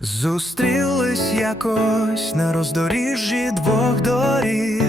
Зустрілись якось на роздоріжжі двох доріг,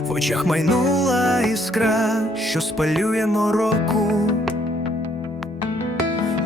в очах майнула іскра, що спалює мороку.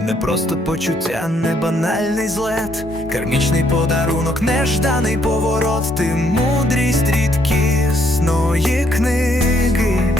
Не просто почуття, не банальний злет, кармічний подарунок, нежданий поворот, ти мудрість рідкісної книги.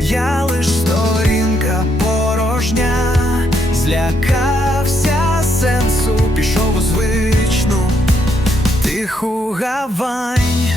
Я лиш сторінка порожня, злякався тиху гавань,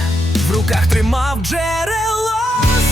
в руках тримав джерело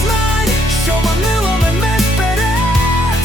знань, що манило мене вперед,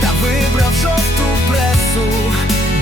та вибрав жовту пресу,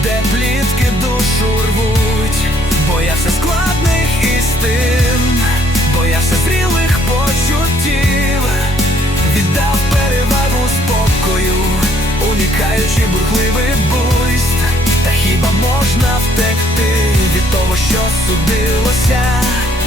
де плітки душу рвуть, боявся складних судилося?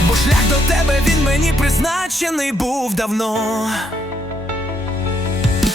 Бо шлях до тебе він мені призначений був давно.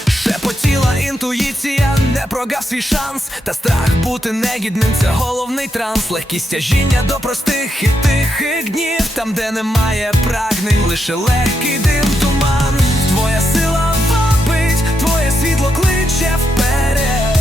Шепотіла інтуїція, не прогав свій шанс, та страх бути негідним це головний транс, легкі стяжіння до простих і тихих днів, там, де немає прагнень, лише легкий дим туман. Твоя сила вабить, твоє світло кличе вперед,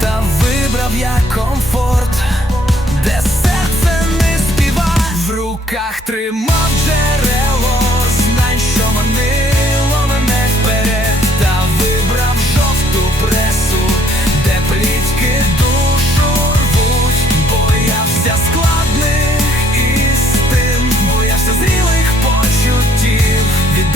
та вибрав я комфорт,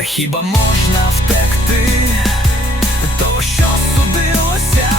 Та хіба можна втекти того, що судилося?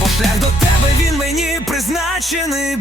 Бо шлях до тебе він мені призначений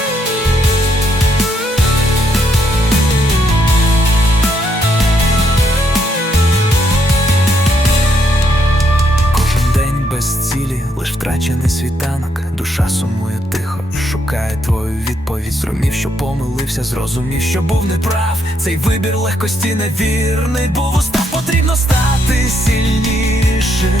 шукає твою відповідь. Зрозумів, що помилився, зрозумів, що був неправ. Цей вибір легкості невірний був устав. Потрібно стати сильнішим,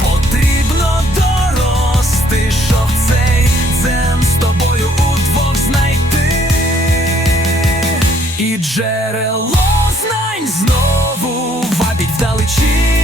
потрібно дорости, щоб цей дзен з тобою удвох знайти. І джерело знань знову вабить вдалечінь.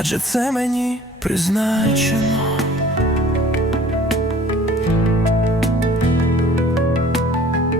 Адже це мені призначено.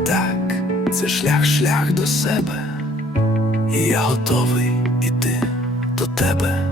Так, це шлях, шлях до себе. І я готовий іти до тебе,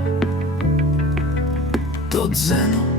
до дзену.